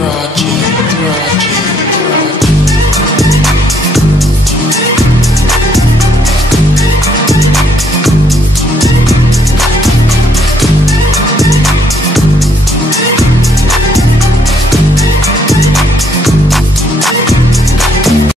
Roger, Roger.